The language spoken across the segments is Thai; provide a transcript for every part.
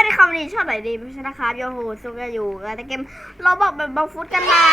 วัสดีครับวันนี้ชอบไหนดีไม่ใช่นะครับโยโฮซุกอยู่กันในเกมเราบอกแบบบังฟุตกันนะ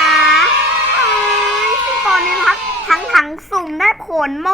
ตอนนี้นะครับทั้งถังสุ่มได้ผลโม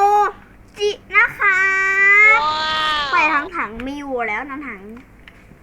จินะคะไปทั้งถังมีอยู่แล้วทั้งถัง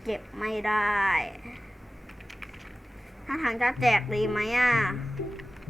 เก็บไม่ได้ทั้งถังจะแจกดีไหมอะ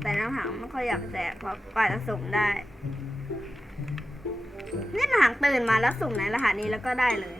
แต่น้ำถังไม่ค่อยอยากแจกเพราะกว่าจะสุ่มได้นี่น้ำถังตื่นมาแล้วสุ่มในรหัสนี้แล้วก็ได้เลย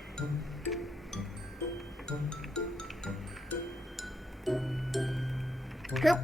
ฮึบ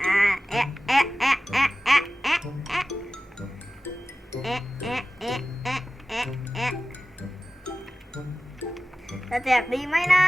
อ่าแอะแอะแอะแอะแอะแอะแอะแอะแอะแอะแอะแอะแอะจะแจกดีไหมนะ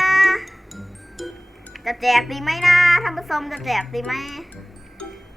จะแจกดีไหมนะท่านผู้ชมจะแจกดีไหม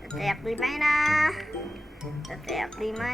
จะแจกดีไหมนะ จะแจกดีไหม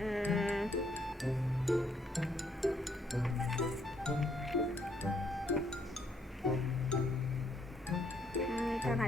อืม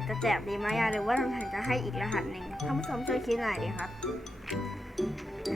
มทางหันจะแจกดีไหมหรือว่าทางหันจะให้อีกรหัสหนึ่งท่านผู้ชมช่วยคิดหน่อยดีครับ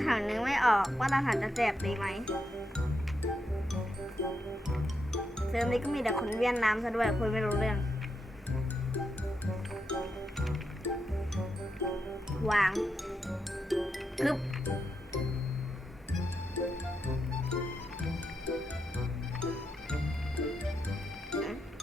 หางนึงไม่ออกว่าทางหันจะแจกดีไหมเทอมนี้ก็มีแต่คนเวียนน้ำซะด้วยคุยไม่รู้เรื่อง วางคึบ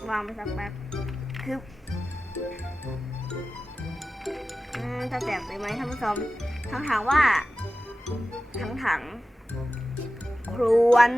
วางไปสักแป๊บคือ อืมจะแจกได้ไหมท่านผู้ชมทั้งถามว่า ทั้งถังควร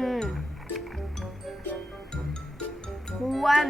ควร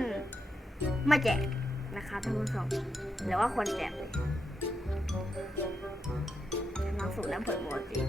ไม่แจกนะคะท่านผู้ชมหรือว่าควรแจกเลยน้องสูตรและผลโมจิ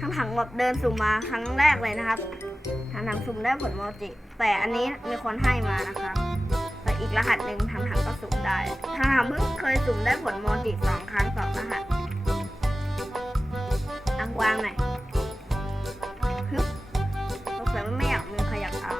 ทั้งถังแบบเดินสุ่มาครั้งแรกเลยนะครับทั้งถังสุ่มได้ผลโมจิ แต่อันนี้มีคนให้มานะครับแต่ อีกรหัสหนึ่งทางถังก็สุ่มได้ทางถังเพิ่งเคยสุ่มได้ผลโมจิสองครั้งสองรหัสอังวางหน่อยฮึบสงสัยมันไม่อยากมีใครอยากเอา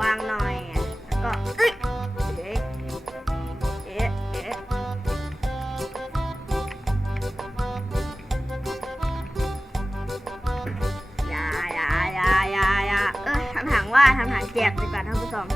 วางหน่อยแล้วก็เอ้ยำถาทำถังแจกไปก่อนท่านผู้ชม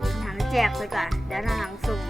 ทำถามแจกไปก่อนเดี๋ยวทำถังสุ่ม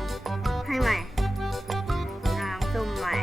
ให้ใหม่ทำถังสุ่มใหม่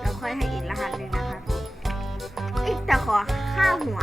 แล้วค่อยให้อีกรหัสหนึ่งนะคะอีกแต่ขอห้าหัว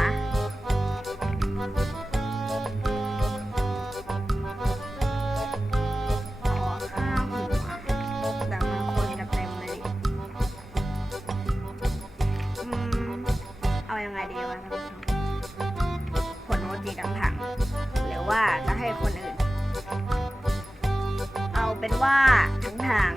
เป็นว่าทั้งถัง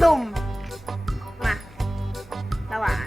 สุ่ม มาระหว่าง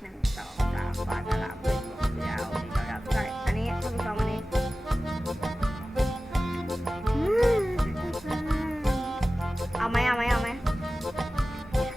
หนึ่งสองสามปลาฉลามเป็นหัวยาวนี่ก็ยาใช่อันนี้ท่านผู้ชมอันนี้เอาไหมเอาไหมเอาไหม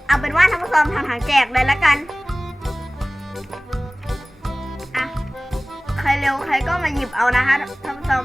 เอาเป็นว่าท่านผู้ชมทำถังแจกเลยละกันอะใครเร็วใครก็มาหยิบเอานะคะท่านผู้ชม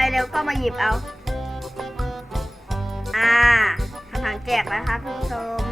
รเร็วก็มาหยิบเอา อ่าทำถังแจกนะคะท่านผู้ชม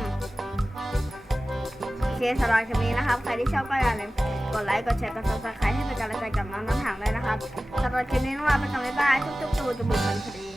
โอเคสำหรับคลิปนี้นะครับ ใครที่ชอบก็อย่าลืมกดไลค์ กดแชร์ กดซับสไครต์ให้เป็นกำลังใจกับน้องน้ำถังเลยนะครับสำหรับคลิปนี้น้องลาไปก่อนบ๊ายบายทุกๆตัวจะบุกกมันพอดี